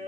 They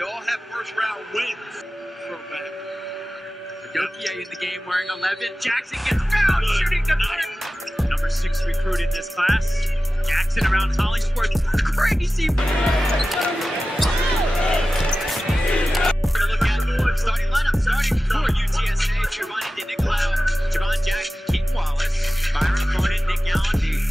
all have first round wins from back. In the game wearing 11. Jackson gets fouled, shooting the three. Number six recruit in this class. Jackson around Hollingsworth. Crazy.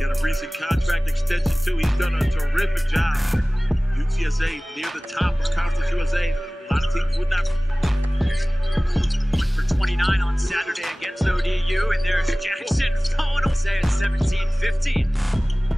Got a recent contract extension too. He's done a terrific job. UTSA near the top of Conference USA. A lot of teams would not. Went for 29 on Saturday against ODU, and there's Jackson phone. Say it's 17-15.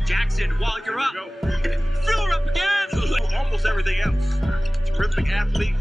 Jackson, while you're up, fill her up again. Almost everything else. Terrific athlete,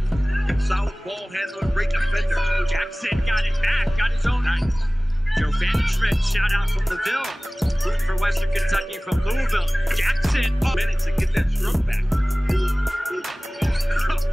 solid ball handler, great defender. Jackson got it back, got his own night. Joe Vanderschmidt, shout out from the Ville. Root for Western Kentucky from Louisville. Jackson, oh, Minutes to get that stroke back.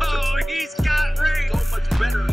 oh, he's got range. So much better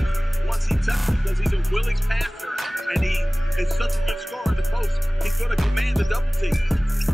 once he touches because he's a willing passer and he is such a good scorer in the post. He's going to command the double team.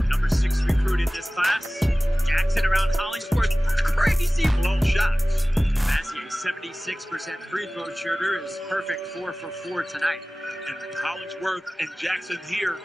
Number six recruit in this class. Jackson around Hollingsworth. Crazy. Blown shots. Massier, 76% free throw shooter, is perfect four for four tonight. And Hollingsworth and Jackson here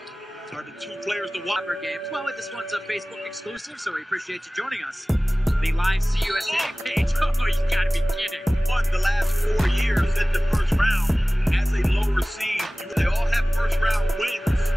are the two players to watch. Games. Well, this one's a Facebook exclusive, so we appreciate you joining us. The live CUSA page. Oh, you gotta be kidding. Won the last four years in the first round as a lower seed. They all have first round wins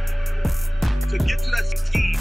to get to that team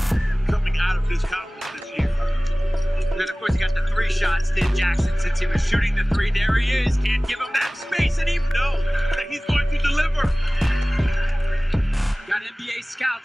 coming out of this conference this year. Then, of course, you got the three shots. Did Jackson, since he was shooting the three, there he is. Can't give him that space, and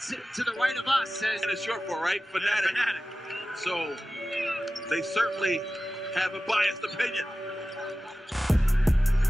to the right of us. Says And it's short for right, fanatic. fanatic. So they certainly have a biased opinion.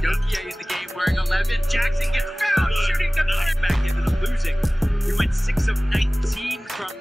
Dokia in the game wearing 11. Jackson gets fouled, shooting the three. Back into the losing. He went 6 of 19 from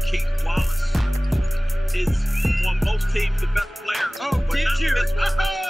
Keith Wallace is on most teams the best player. Oh, but did you? This. Oh!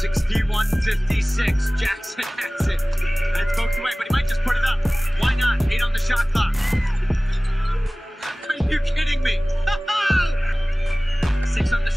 61-56. Jackson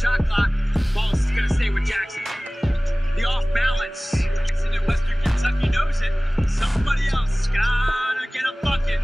shot clock. Ball is going to stay with Jackson. The off balance. Jackson in Western Kentucky knows it. Somebody else gotta get a bucket.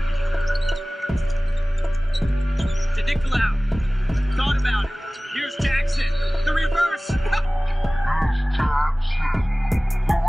To Nicolao. Thought about it. Here's Jackson. The reverse. Here's Jackson. The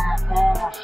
reverse.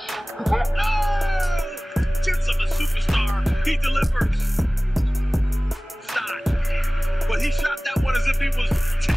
Oh! Jim's a superstar. He delivers. Shot. But he shot that one as if he was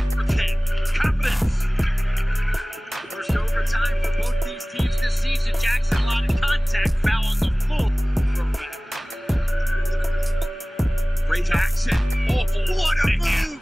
Awful. What a move!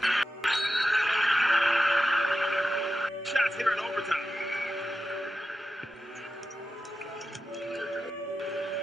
Shots here in overtime.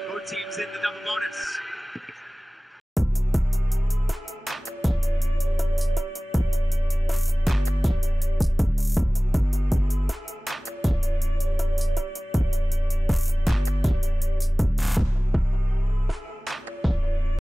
Both teams in the double bonus.